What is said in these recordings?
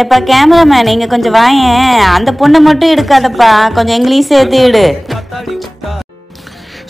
ஏப்பா கேமராமேன் நீங்க கொஞ்சம் வாயேன். அந்த பொண்ணை மட்டும் எடுக்காதப்பா. கொஞ்சம் எங்களையும் சேர்த்து எடு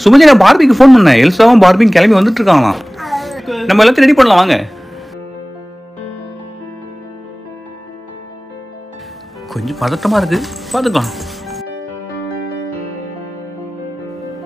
சுமதி நான் பார்பிக்கு ஃபோன் பண்ணேன். எல்சாவும் பார்பியும் கிளம்பி வந்துட்டு இருக்காங்களாம் நம்ம எல்லாத்தையும் ரெடி பண்ணலாம் வாங்க. கொஞ்சம் பதட்டமா இருக்கு. பார்த்துக்கலாம்.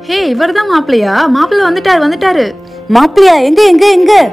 ஹே இவர்தான் மாப்பிள்ளையா? மாப்பிள்ளை வந்துட்டாரு வந்துட்டாரு. மாப்பிள்ளையா? எங்க எங்க எங்க?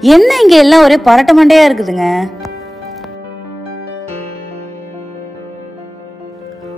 என்ன இங்க எல்லாம் ஒரே பரட்ட மண்டையா இருக்குதுங்க?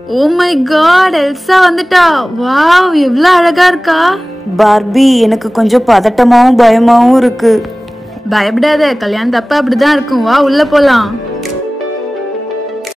ஓ மை காட் எல்சா வந்துட்டா. வாவ் எவ்வளவு அழகா இருக்கா. பார்பி எனக்கு கொஞ்சம் பதட்டமாவும் பயமாவும் இருக்கு. பயப்படாத கல்யாணம் தப்ப அப்படிதான் இருக்கும். வா உள்ள போலாம்.